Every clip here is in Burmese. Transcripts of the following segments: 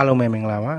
အားလုံးပဲမင်္ဂလာပါ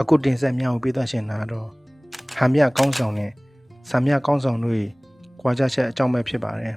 အခုတင်ဆက်မြောက်ပေးသွားရှင်တာတော့ဟန်မြကောင်းဆောင်နဲ့ဆံမြကောင်းဆောင်တို့၏ကြွာကြချက်အကြောင်းပဲဖြစ်ပါတယ်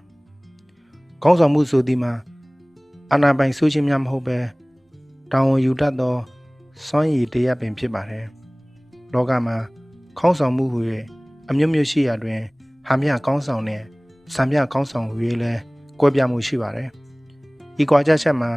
ကောင်းဆောင်မှုဆိုသည်မှာအာနာပိုင်ဆိုခြင်းများမဟုတ်ပဲတောင်းဝန်ယူတတ်သောစွမ်းရည်တရားပင်ဖြစ်ပါတယ်လောကမှာကောင်းဆောင်မှုဟူ၍အမျိုးမျိုးရှိရာတွင်ဟန်မြကောင်းဆောင်နဲ့ဆံမြကောင်းဆောင်ဟူ၍လည်းကွဲပြားမှုရှိပါတယ်ဤကြွာကြချက်မှာ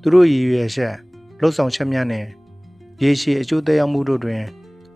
သူတို့ရည်ရွယ်ချက်လှုပ်ဆောင်ချက်များနဲ့ ရေရှည်အကျိုးသက်ရောက်မှုတို့တွင်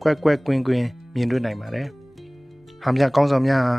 ကွက်ကွက်ကွင်းကွင်းမြင်တွေ့နိုင်ပါတယ်။ဟာမြကောင်းဆောင်များဟာ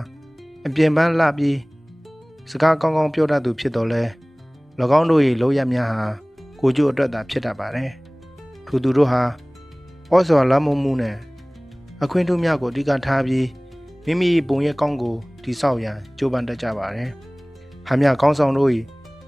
အပြင်ပန်းလှပြီးစကားကောင်းကောင်းပြောတတ်သူဖြစ်တော်လဲ၎င်းတို့၏လောရများဟာကိုကျိုးအတွက်သာဖြစ်တတ်ပါတယ်။ထိုသူတို့ဟာဩဇော်လမ်းမမှုနဲ့အခွင့်အထူးများကိုအဓိကထားပြီးမိမိပုံရဲ့ကောင်းကိုတိဆောက်ရန်ကြိုးပမ်းတတ်ကြပါတယ်။ဟာမြကောင်းဆောင်တို့၏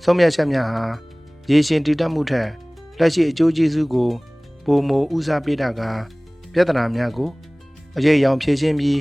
ဆုံးဖြတ်ချက်များဟာရေရှင်တည်တတ်မှုထက်လက်ရှိအကျိုးကျေးဇူးကို ပုံမဦးစားပေးတာကပြဿနာများကိုအရေးအယောင်ဖြေရှင်းပြီး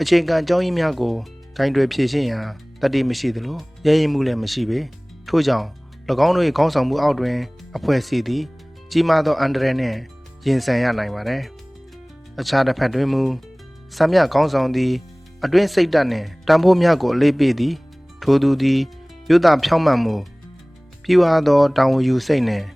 အချိန်ကန်အကြောင်းရင်းများကိုဂိုင်းတွေဖြေရှင်းရန်တတိမရှိသလိုရဲရင်မှုလည်းမရှိပေထို့ကြောင့်၎င်းတို့၏ခေါင်းဆောင်မှုအောက်တွင်အဖွဲ့အစည်းသည်ကြီးမားသောအန္တရာယ်နှင့်ရင်ဆိုင်ရနိုင်ပါတယ်အခြားတစ်ဖက်တွင်မူဆံမြခေါင်းဆောင်သည်အတွင်းစိတ်ဓာတ်နှင့်တန်ဖိုးများကိုအလေးပေးသည် ထိုသူသည်ယုဒဖြောင့်မတ်မှုပြေဝသောတာဝန်ယူစိတ်နှင့်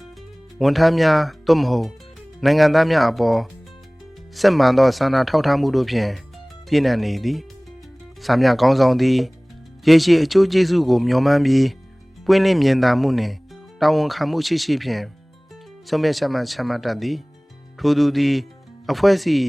ဝန်ထမ်းများသို့မဟုတ် နိုင်ငံသားများအပေါ်စစ်မှန်သောစာနာထောက်ထားမှုတို့ဖြင့်ပြည့်နှံ့နေသည်စာမြကောင်းဆောင်သည်ရေရှည်အကျိုးကျေးဇူးကိုမျှော်မှန်းပြီးပွင့်လင်းမြင်သာမှုနှင့်တာဝန်ခံမှုရှိရှိဖြင့်ဆုံးဖြတ်ချက်မှချမှတ်တတ်သည်ထိုသူသည်အဖွဲ့အစည်း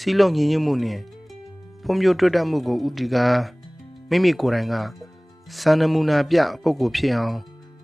စီးလုံးညီညွတ်မှုနှင့်ဖွံ့ဖြိုးတိုးတက်မှုကိုဥတီကာမိမိကိုယ်တိုင်ကစံနမူနာပြပုဂ္ဂိုလ်ဖြစ်အောင်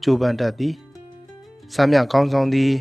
ကြိုးပမ်းတတ်သည်စာမြကောင်းဆောင်သည်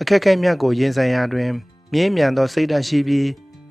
အခက်အခဲများကိုရင်ဆိုင်ရာတွင်မြင်းမြန်သောစိတ်ဓာတ်ရှိပြီး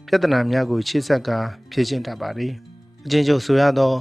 ပြဿနာများကိုချိတ်ဆက်ကာဖြေရှင်းတတ်ပါသည်အချင်းချုပ်ဆိုရသော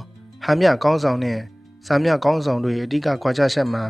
ဟာမြကောင်းဆောင်နှင့်စာမြကောင်းဆောင်တို့၏အဓိကခွာခြားချက်မှာ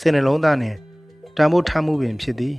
စိတ်နှလုံးသားနှင့်တန်ဖိုးထားမှုပင်ဖြစ်သည်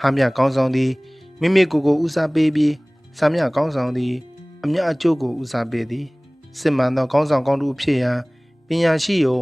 ဟာမြကောင်းဆောင်သည်မိမိကိုယ်ကိုဦးစားပေးပြီးစာမြကောင်းဆောင်သည်အမြတ်အကျိုးကိုဦးစားပေးသည်စစ်မှန်သောကောင်းဆောင်ကောင်းသူဖြစ်ရန်ပညာရှိယုံ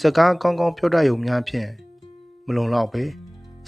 စကားကောင်းကောင်းပြောတတ်ယုံများဖြင့်မလုံလောက်ပေ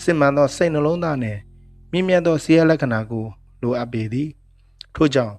စစ်မှန်သောစိတ်နှလုံးသားနှင့်မြင့်မြတ်သောစီးရဲလက္ခဏာကိုလိုအပ်ပေသည်ထို့ကြောင့်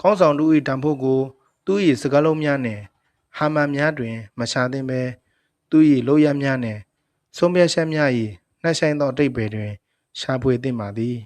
ကောင်းဆောင်သူ၏တန်ဖို့ကို သူ၏စကားလုံးများနှင့်ဟာမန်များတွင်မရှာသင့်ဘဲသူ၏လိုရများနှင့်ဆုံးဖြတ်ချက်များ၏နှက်ဆိုင်သောအတိတ်ပဲတွင်ရှာဖွေသင့်ပါသည်